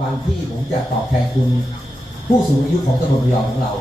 วันที่ผมจะตอบแทนคุณผู้สูงอายุของตำบลระยองของเรา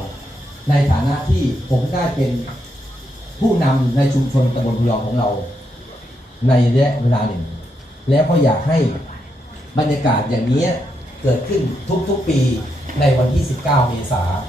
ในฐานะที่ผมได้เป็นผู้นำในชุมชนตำบลระยองของเรา ในระยะเวลาหนึ่ง แล้วก็อยากให้บรรยากาศอย่างนี้เกิดขึ้นทุกๆปีในวันที่ 19 เมษายน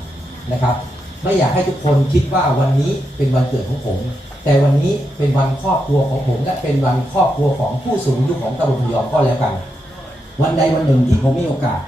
นะครับ ไม่อยากให้ทุกคนคิดว่าวันนี้เป็นวันเกิดของผม แต่วันนี้เป็นวันครอบครัวของผม และเป็นวันครอบครัวของผู้สูงอายุของตำบลระยองก็แล้วกัน วันใดวันหนึ่งที่ผมมีโอกาส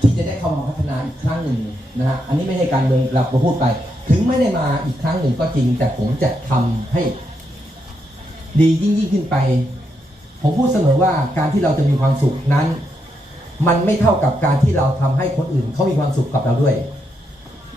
ที่จะได้เข้ามาพัฒนาอีกครั้งหนึ่งนะฮะอันนี้ไม่ใช่การเมืองเราพูดไป ถึงไม่ได้มาอีกครั้งหนึ่งก็จริง แต่ผมจะทำให้ดียิ่งยิ่งขึ้นไป ผมพูดเสมอว่าการที่เราจะมีความสุขนั้น มันไม่เท่ากับการที่เราทำให้คนอื่นเขามีความสุขกับเราด้วย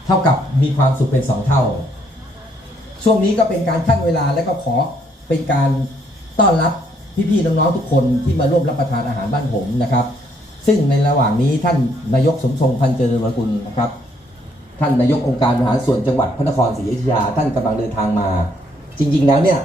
เท่ากับมีความสุขเป็นสองเท่า ช่วงนี้ก็เป็นการขั้นเวลาและก็ขอเป็นการต้อนรับ พี่ๆน้องๆทุกคนที่มาร่วมรับประทานอาหารบ้านผมนะครับ ซึ่งในระหว่างนี้ท่านนายกสมทรงพันเจริญวรกุลนะครับ ท่านนายกองค์การบริหารส่วนจังหวัดพระนครศรีอยุธยาท่านกำลังเดินทางมา จริง ๆ แล้วเนี่ย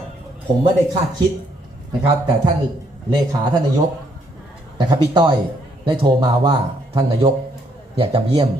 ผมไม่ได้คาดคิดนะครับ แต่ท่านเลขาท่านนายกนะครับพี่ต้อยได้โทรมาว่าท่านนายกอยากจะมาเยี่ยม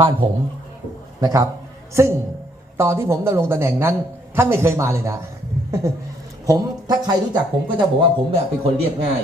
บ้านผมนะครับ ซึ่งตอนที่ผมดำรงตำแหน่งนั้นท่านไม่เคยมาเลยนะ ผมถ้าใครรู้จักผมก็จะบอกว่าผมแบบเป็นคนเรียบง่าย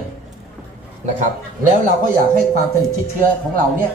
นะครับ แล้วเราก็อยากให้ความสนิทชิดเชื้อของเราเนี่ย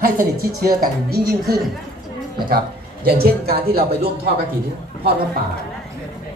ให้สนิทชิดเชื้อกันยิ่งยิ่งขึ้นนะครับ อย่างเช่นการที่เราไปร่วมทอดกระถิ่นทอดน้ำป่า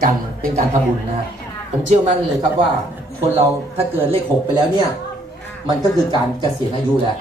กันเป็นการทำบุญนะผมเชื่อมั่นเลยครับว่าคนเราถ้าเกินเลขหกไปแล้วเนี่ย มันก็คือการเกษียณอายุแล้ว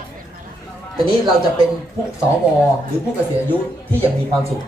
ทีนี้เราจะเป็นผู้สวหรือผู้เกษียณอายุที่ยังมีความสุข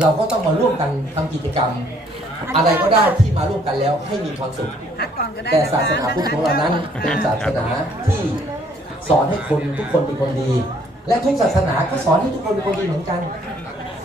เราก็ต้องมาร่วมกันทำกิจกรรม อะไรก็ได้ที่มาร่วมกันแล้วให้มีความสุขพักก่อนก็ได้แต่ศาสนาพุทธของเรานั้นเป็นศาสนาที่สอนให้คนทุกคนเป็นคนดี และทุกศาสนาก็สอนให้ทุกคนเป็นคนดีเหมือนกัน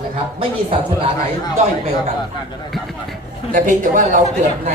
นะครับ ไม่มีศาสนาไหนด้อยไปกว่ากัน แต่เพียงแต่ว่าเราเกิดใน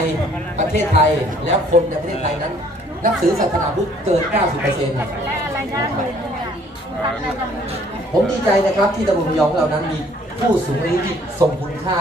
ประเทศไทยแล้วคนในประเทศไทยนั้น นับถือศาสนาพุทธเกิน 90%เปอร์เซ็นต์และอะไรนะลืมเลยอะฟังอะไรกันลืมเลยผมดีใจนะครับที่ตำบลยองเรานั้นมี ผู้สูงอายุที่ทรงคุณค่า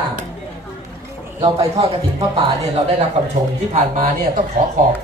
เราไปทอดกระถิ่นพระป่าเนี่ยเราได้รับคำชมที่ผ่านมาเนี่ยต้องขอขอบ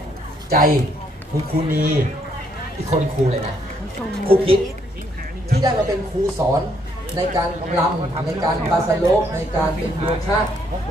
ใจคุณครูนีที่คนครูเลยนะครูพิษที่ได้มาเป็นครูสอนในการรำในการบาสโลกในการเป็นโยคะ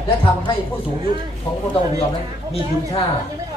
และทำให้ผู้สูงอายุของตำบลยองนั้นมีคุณค่า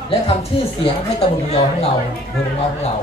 และทำชื่อเสียงให้ตำบลยองของเราเมืองอของเรา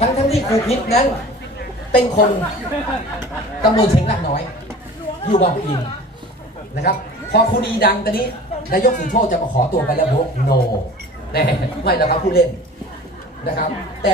ทั้งทั้งที่ครูพิษนั้น เป็นคนตำบลเชียงรากน้อย อยู่บางปะอินนะครับ พอคุณดีดังตอนนี้นายกสิงโชจะมาขอตัวไปแล้วบอกโนไม่แล้วครับผู้เล่นนะครับ แต่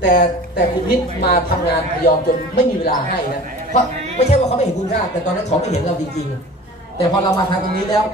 แต่แต่คุณพิษมาทำงานพยอมจนไม่มีเวลาให้นะเพราะไม่ใช่ว่าเขาไม่เห็นคุณค่า แต่ตอนนั้นเขาไม่เห็นเราจริงๆ แต่พอเรามาทางตรงนี้แล้ว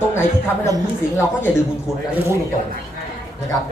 ตรงไหนที่ทำให้เรามีสิ่งเราก็อย่าลืมบุญคุณอันนี้พูดตรงๆนะครับ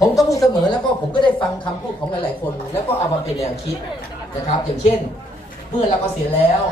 ผมต้องพูดเสมอแล้วก็ผมก็ได้ฟังคำพูดของหลายๆคน แล้วก็เอามาเป็นแนวคิดนะครับ อย่างเช่น มื่อเราเกษียณแล้ว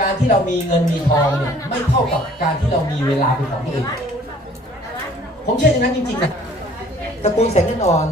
การที่เรามีเงินมีทองเนี่ยไม่เท่ากับการที่เรามีเวลาเป็นของตัวเอง ผมเชื่ออย่างนั้นจริงๆนะตระกูลแสงแน่นอน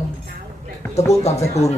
ตระกูลก่อนสกุล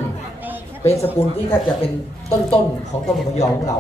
เป็นสกุลที่แทบจะเป็นต้นๆของตำบลพะยอมของเรา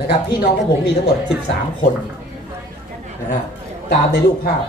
นะครับพี่น้องของผมมีทั้งหมด 13 คนนะฮะตามในรูปภาพ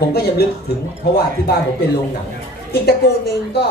ผมก็ยังลึกถึงเพราะว่าที่บ้านผมเป็นโรงหนัง อีกตระกูลหนึ่งก็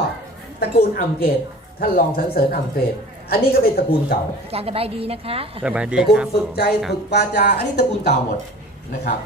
ตระกูลอัมเกตท่านรองสรรเสริญอัมเกต อันนี้ก็เป็นตระกูลเก่าอาจารย์สบายดีนะคะสบายดีตระคกูลรับฝึกใจครับฝึกปาจา อันนี้ตระกูลเก่าหมดนะครับ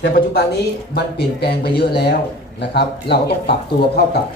แต่ปัจจุบันนี้มันเปลี่ยนแปลงไปเยอะแล้วนะครับ เราต้องปรับตัวเข้ากับ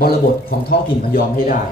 บริบทของท้องถิ่นพยอมให้ได้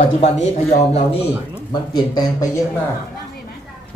ปัจจุบันนี้พยอมเรานี่มันเปลี่ยนแปลงไปเยอะมาก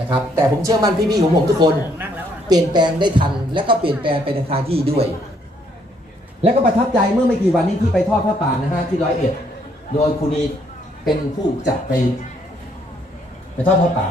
นะครับ แต่ผมเชื่อมั่นพี่ๆของผมทุกคน เปลี่ยนแปลงได้ทัน และก็เปลี่ยนแปลงไปในทางที่ดีด้วย แล้วก็ประทับใจเมื่อไม่กี่วันนี้ที่ไปทอดผ้าป่านะฮะที่ร้อยเอ็ด โดยคุณนี เป็นผู้จัดไปไปทอดผ้าป่า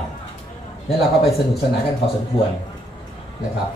แล้วเราก็ไปสนุกสนานกันพอสมควรนะครับ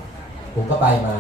ผมก็ไปมา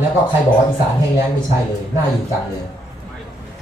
แล้วก็ใครบอกว่าอีสานแห้งแล้งไม่ใช่เลยน่าอยู่จังเลย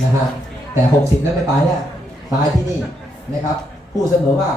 นะฮะแต่ 60 แล้วไม่ไปแล้วตายที่นี่นะครับพูดเสมอว่า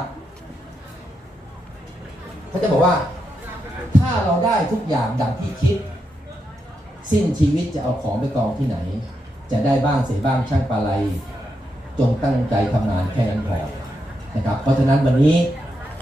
เขาจะบอกว่า ถ้าเราได้ทุกอย่างดังที่คิด สิ้นชีวิตจะเอาของไปกองที่ไหน จะได้บ้างเสียบ้างช่างปลาไหล จงตั้งใจทำงานแค่นั้นพอนะครับ เพราะฉะนั้นวันนี้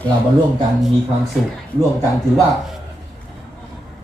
เรามาร่วมกันมีความสุขร่วมกันถือว่า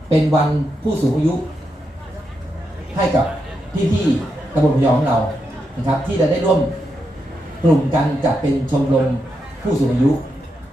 เป็นวันผู้สูงอายุ ให้กับพี่ๆตำบลพยองเรานะครับ ที่จะได้ร่วมกลุ่มกันจัดเป็นชมรมผู้สูงอายุ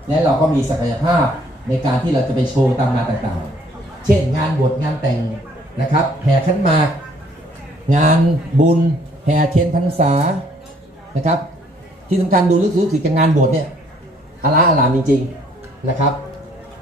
และเราก็มีศักยภาพในการที่เราจะไปโชว์ตามงานต่างๆ เช่นงานบวชงานแต่งนะครับแห่ขันหมาก งานบุญแห่เทียนพรรษา นะครับ ที่สำคัญดูรู้สึกถึงงานบวชเนี่ยอาลาอารามจริง ๆนะครับ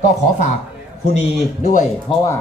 ก็ขอฝากครูนีด้วย เพราะว่า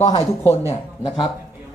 ก็ให้ทุกคนเนี่ยนะครับ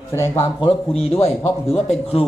แสดงความเคารพครูนีด้วย เพราะถือว่าเป็นครู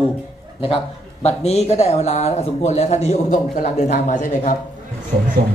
นะครับ บัดนี้ก็ได้เวลาสมควรแล้วท่านนายกต้องกำลังเดินทางมาใช่ไหมครับ สมทรง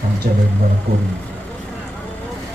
ทำเจริญวรกุล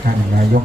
ท่านนายก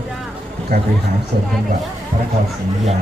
การบริหารส่วนจังหวัดพระนครศรีอยุธยา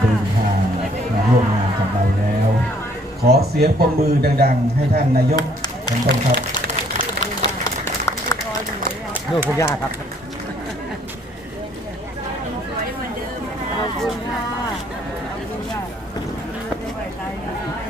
เดินทางมาร่วมงานกับเราแล้ว ขอเสียงปมมือดัง ๆ ให้ท่านนายกผมต้องครับดูคุณย่าครับ ขอบคุณค่ะขอบคุณค่ะไม่ไหวใจนะ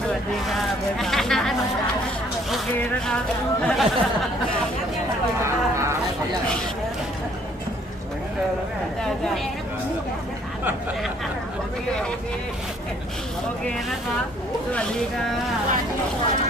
สวัสดีค่ะเบอร์สามโอเคนะคะได้ได้ โอเคนะคะ สวัสดีค่ะ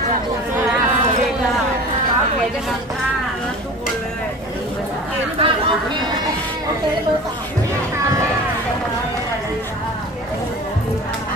สวัสดีค่ะสวัสดีค่ะป้าสวยจังค่ะทุกคนเลยโอเคโอเคเบอร์สามค่ะ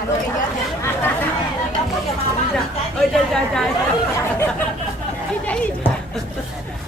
โดยเยอะเนี่ยแล้วก็จะมเยใจใจใจ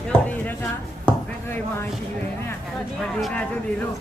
โชคดีนะคะ ไม่เคยมาจริเลยเนี่ยสวัสดีค่ะสวัสดีลูก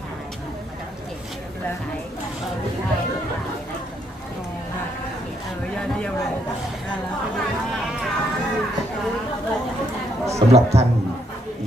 แล้วเออลูกชายอ๋อค่ะเออยอดเยี่ยมเลยน่ารักสวัสดีค่ะสำหรับท่าน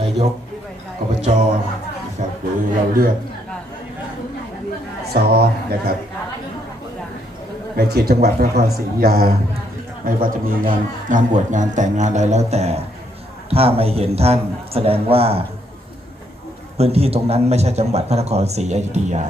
นายกอบจนะครับหรือเราเรียกซอนะครับ ในเขตจังหวัดพระนครศรีอยุธยา ไม่ว่าจะมีงานงานบวชงานแต่งงานอะไรแล้วแต่ ถ้าไม่เห็นท่านแสดงว่า พื้นที่ตรงนั้นไม่ใช่จังหวัดพระนครศรีอยุธยา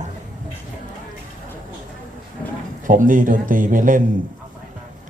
ผมนี่ดนตรีไปเล่น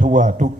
ทั่วทุก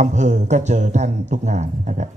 อำเภอก็เจอท่านทุกงานนะครับ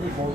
นี่ผม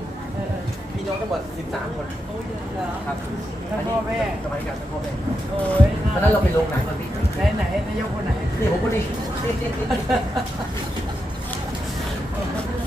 มีน้องทั้งหมด13 คนครับท่านพ่อแม่สมัยกับท่านพ่อแม่โอ้ยตอนนั้นเราไปลงหนังกันพี่ไหนไหนนายกคนไหนนี่ผมก็ดี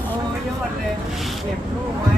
โอ้ยยอดเลยเก็บรูปไว้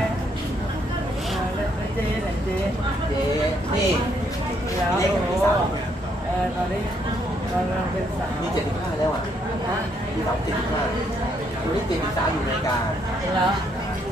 เออแล้วแล้วเจ๊ไหนเจ๊เจ๊นี่แล้วเจ๊กับพี่สาว เออตอนนี้ตอนเราเป็นสาวมี75แล้วอะมีสาว75คนนี้เจ๊มีสาวอยู่อเมริกาแล้ว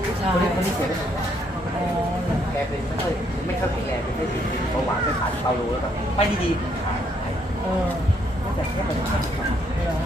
ผู้ชาคนยนี้คนนี้เสียไปไหนอ๋อแกเป็นไม่ค่อยไม่ค่อยแข็งแรงเป็นไม่ดีเบาหวานไปผ่านเบาโลแล้วแบบไปดีเออๆแต่แค่ปัญหาเหรอ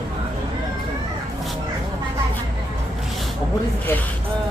ผมพูดที่11เออ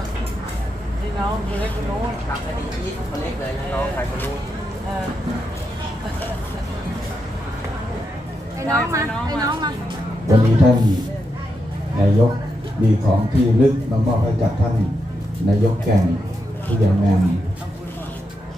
ที่น้องคนเล็กคนนู้นครับคดีนี้คนเล็กเลยนะน้องใครคนรู้เออไอ้ น้องมาไอ้น้องมาวันนี้ท่านนายกมีของที่ระลึกมามอบให้กับท่านนายกแก่งผู้ยังงาม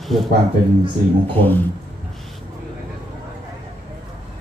เพื่อความเป็นสิริมงคล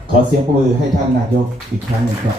ขอเสียงปรบมือให้ท่านนายกอีกครั้งหนึ่งครับ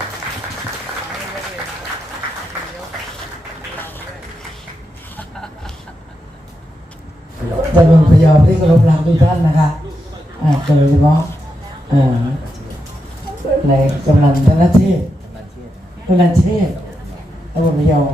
ตำบลพยอมที่เคารพรักทุกท่านนะคะอ่าโดยเฉพาะอ่า ในกำลังธนเทศกำลังเทศตำบลพยอม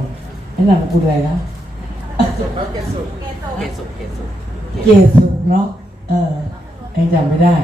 แนะนำคุณอะไรนะเกสุเกสุเกสุเกสุเนาะเออเองจำไม่ได้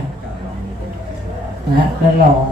นะฮะแล้วลอง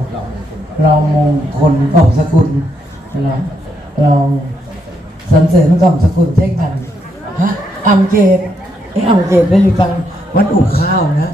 ลองมงคลก่อนลองมงคลออกสกุลลองลองสรรเสริญกล่อมสกุลเช่นกันฮะอัมเกตไอ้อัมเกตได้อยู่ฟังวัดอุข้าวนะ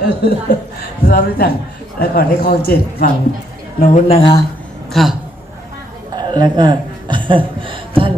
เออเรารู้จัก แล้วก่อนได้คลองเจ็ดฝั่งโน้นนะคะ ค่ะ แล้วก็ท่าน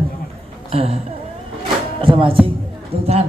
สมาชิกทุกท่าน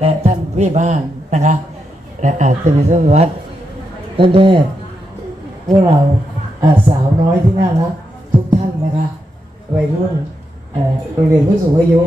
และท่านผู้บ้านนะคะ และอาจจะเป็นท่านวัดท่านแม่พวกเราสาวน้อยที่น่ารักทุกท่านนะคะวัยรุ่นเอ่อโรงเรียนผู้สูงอายุ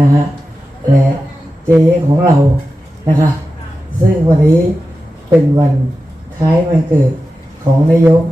นะฮะและเจ๊ของเรานะคะ ซึ่งวันนี้เป็นวัน คล้ายวันเกิดของนายก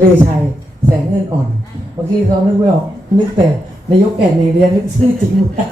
ลือชัยแสงเงินอ่อน เมื่อกี้เขานึกไม่ออกนึกแต่นายกแก่นในเรียนนึกชื่อจริงไม่ได้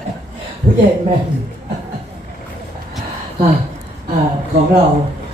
ผู้ใหญ่แม่นอ่าอ่าของเรา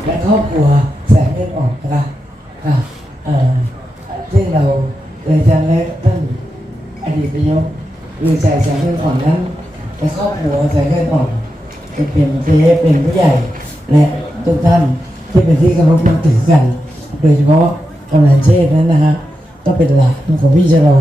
และครอบครัวแสงเงินอ่อนนะคะอ่าเอ่อซึ่งเราเลยจันและท่านอดีตนายกลือใจแสงเงินอ่อนนั้นและครอบครัวแสงเงินอ่อนเป็นเป็นเจ๊เป็นผู้ใหญ่และทุกท่าน ที่เป็นที่เคารพนับถือกัน โดยเฉพาะกำนันเชษฐ์นั้นนะฮะก็เป็นหลานของพี่จรอ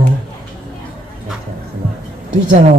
พี่จรอ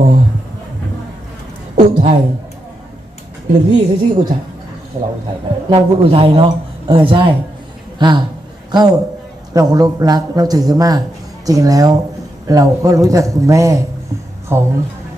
อุทัยหรือพี่เขาชื่ออุทัยเราไทยครับเราคุณอุทัยเนาะเออใช่ฮะก็เราเคารพรักเราถือกันมาก จริงแล้ว เราก็รู้จักคุณแม่ของ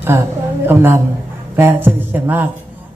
อ่ากำนันและสนิทกันมาก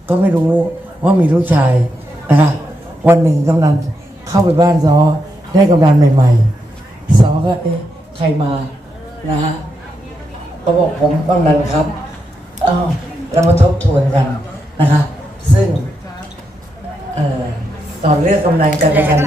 ก็ไม่รู้ว่ามีลูกชายนะคะ วันหนึ่งกำนันเข้าไปบ้านซอได้กำนันใหม่ๆซอก็เอ๊ะใครมานะฮะก็บอกผมกำนันครับเอ้าเรามาทบทวนกันนะคะ ซึ่งเอ่อตอนเลือกกำลังใจไปกัน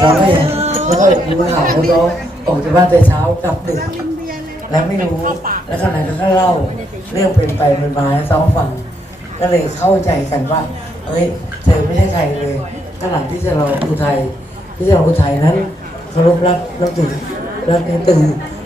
เราก็ยังไม่ค่อยรู้ข่าวเขาออกจากบ้านแต่เช้ากลับดึกแล้วไม่รู้ แล้วขณะนั้นก็เล่าเรื่องเป็นไปเป็นมาให้ซ้องฟัง ก็เลยเข้าใจกันว่า เอ้ย เธอไม่ใช่ใครเลย ขณะที่จะรออุทัยที่จะรออุทัยนั้นเคารพรักนับถือรักนับถือ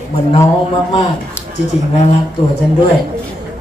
เหมือนน้องมากๆ จริงๆนะรักตัวฉันด้วย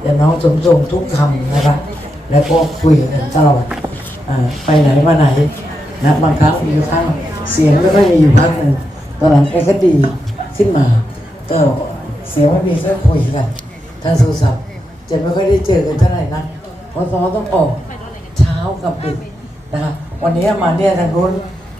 แต่น้องสมทรงทุกคำนะครับแล้วก็คุยกันตลอดอไปไหนมาไหนนะบางครั้งมีอยู่ครั้งเสียงไม่ค่อยมีอยู่พักหนึ่งตอนหลังแกก็ดีขึ้นมาก็เสียงไม่มีก็คุยกันทางโทรศัพท์จะไม่ค่อยได้เจอกันเท่าไหร่นะเพราะตอนต้องออกเช้ากับดึกนะคะ วันนี้มาเนี่ยทางนู้น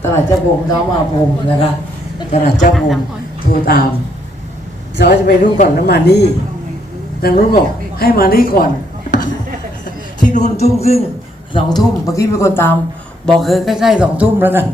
ตลาดเจ้าพรมเท้ามาพรมนะคะตลาดเจ้าพรมโทรตามสาวจะไปรุ่นก่อนแล้วมานี่ทางนู้นบอกให้มานี่ก่อน ที่นู่นทุ่มครึ่งสองทุ่มเมื่อกี้มีคนตาม บอกเคยใกล้ๆสองทุ่มแล้วกัน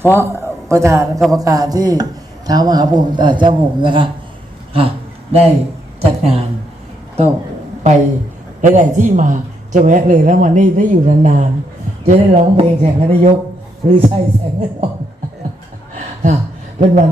เพราะประธานกรรมการที่เท้ามหาภูมิเอ่อเจ้าผมนะคะค่ะ ได้จัดงานก็ไปหลายๆที่มาจะแวะเลยแล้วมานี่ได้อยู่นานๆ จะได้ร้องเพลงแข่งกับนายก หรือใช่แสงเงินอ่อนค่ะเป็นวัน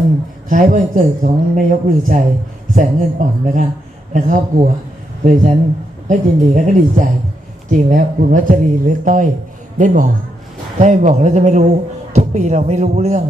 คล้ายวันเกิดของนายกลือชัยแสงเงินอ่อนนะคะและครอบครัวโดยฉันก็ยินดีและก็ดีใจ จริงแล้วคุณวัชรีหรือต้อยได้บอกถ้าไม่บอกแล้วจะไม่รู้ ทุกปีเราไม่รู้เรื่อง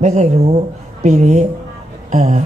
ไม่เคยรู้ปีนี้อ่า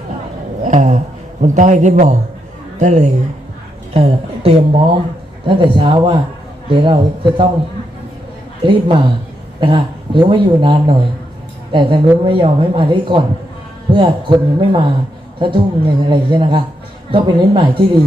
อ่าคุณต้อยได้บอกก็เลยเอ่อเตรียมพร้อมตั้งแต่เช้าว่า เดี๋ยวเราจะต้อง รีบมานะคะหรือว่าอยู่นานหน่อย แต่ทางนู้นไม่ยอมให้มาได้ก่อน เพื่อคนยังไม่มาถ้าทุ่มหนึ่งอะไรอย่างเงี้ยนะคะ ก็เป็นนิดหมายที่ดี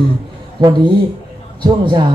วันนี้ช่วงเช้า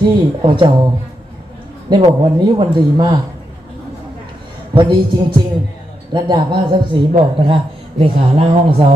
ที่อจอได้บอกวันนี้วันดีมาก วันดีจริง ๆระดาภาทรัพย์ศรีบอกนะคะเลขาหน้าห้องสอ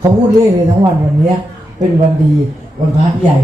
เขาพูดเรื่อยเลยทั้งวันวันนี้เป็นวันดีวันพระใหญ่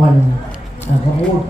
วันเขาพูด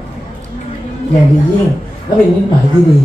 อย่างดียิ่ง ก็เป็นนิดหมายที่ดี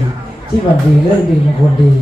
ที่วันดีเลิกดีมงคลดี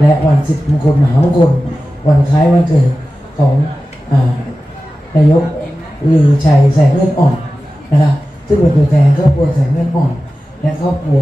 และวันสิทธิมงคลมหามงคลวันคล้ายวันเกิดของอนายกลือชัยแสงเลือดอ่อนนะคะซึ่งเป็นตัวแทนครอบครัวแสงเลือดอ่อน และครอบครัว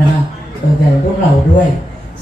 นะคะตัวแทนพวกเราด้วย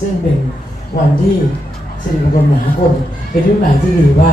ซึ่งเป็นวันที่สิริมงคลมหาคลเป็นนิดหมายที่ดีว่า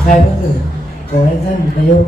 ใคล้ายวันเกิดของท่านนายก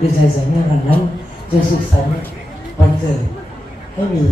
ลือชัยแสงเลือดอ่อนนั้นจะสุขสันต์วันเกิดให้มี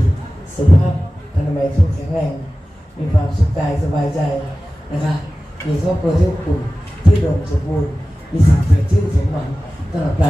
สุขภาพอนามัยแข็งแรง มีความสุขกายสบายใจนะคะ มีครอบครัวที่อบอุ่นที่ดมสมบูรณ์ มีสิ่งเกิดชื่นสมหวังตลอดไป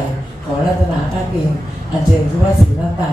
ขอรัตนาอ้างเองอันเชิญคือว่าสิ่งน้ำไต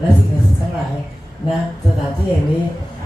และสิ่งศักดิ์สิทธิ์ทั้งหลายนะสถานที่แห่งนี้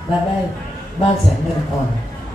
และได้บ้านแสงเงินอ่อน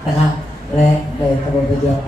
นะคะและในตำบลระยอง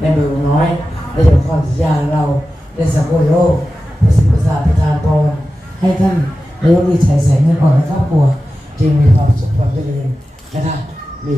ในเมืองน้อยในจังหวัดนครศรีธรรมราเราในสังคมโลกประสิทธิประสาทประทานพรให้ท่านนายกวิชัยแสงเงินอ่อนและครอบครัว จึงมีความสุขความเจริญนะคะมี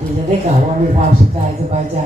มีจะได้กล่าวว่ามีความสุขกายสบายใจ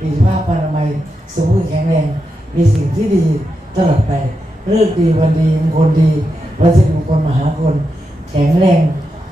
มีสภาพอนามัยสมบูรณ์แข็งแรง มีสิ่งที่ดีตลอดไปเรื่องดีวันดีมงคลดีวันสิริมงคลมหาคน แข็งแรง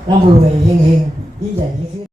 ร่ำรวยเฮงๆยิ่งใหญ่ยิ่งขึ้น